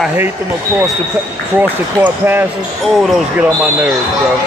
I hate them across the across the court passes. Oh, those get on my nerves, bro.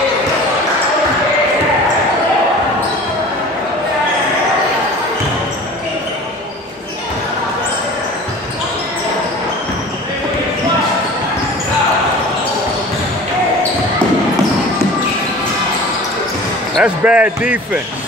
That's bad defense.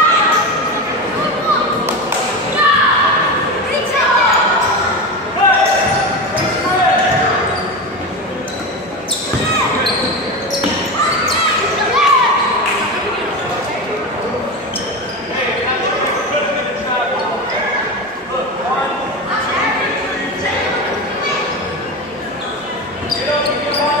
Get up and get up.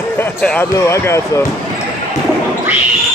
I know, I got some.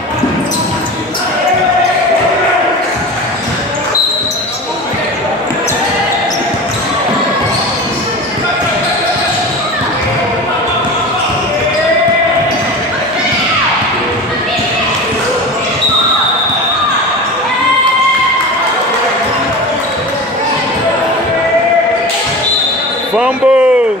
Fumble!